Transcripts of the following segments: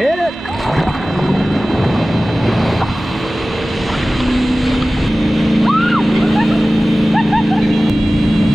Hit it.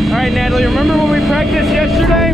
All right, Natalie, remember when we practiced yesterday?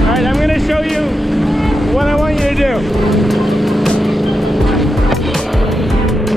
All right, I'm gonna show you what I want you to do.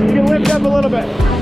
You can lift up a little bit.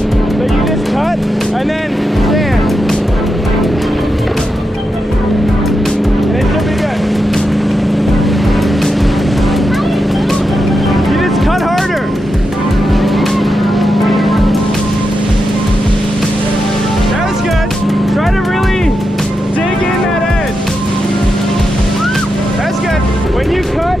When you cut,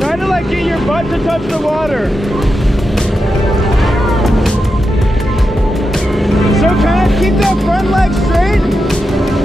try to like get your butt to touch the water. So kind of keep that front leg straight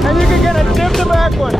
and you can get a dip to back one.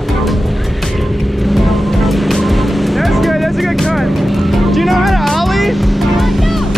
That's good, that's a good cut. Do you know how to ollie?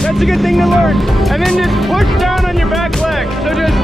That's a good thing to learn. And then just push down on your back leg. So just,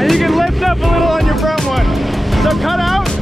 and you can lift up a little on your front one. So cut out.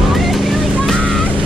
Water's really fast.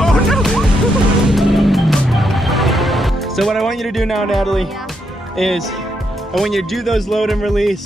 Oh no. so what I want you to do now, Natalie, Yeah. is I want you to do those load and release,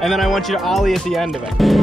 and then I want you to ollie at the end of it.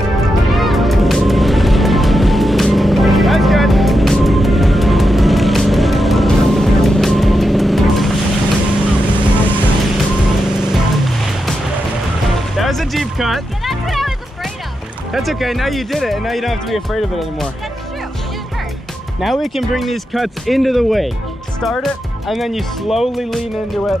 Cut. Yeah, that's what I was afraid of. That's okay. Now you did it, and now you don't have to be afraid of it anymore. That's true. It didn't hurt. Now we can bring these cuts into the wake. Start it, and then you slowly lean into it,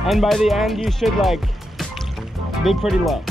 and by the end you should like be pretty low.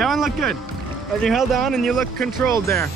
That one looked good. And you held on and you look controlled there.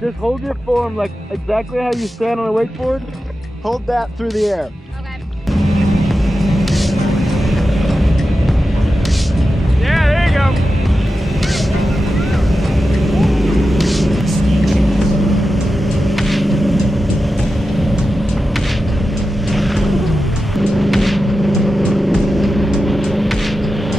Just hold your form like exactly how you stand on a wakeboard. Hold that through the air.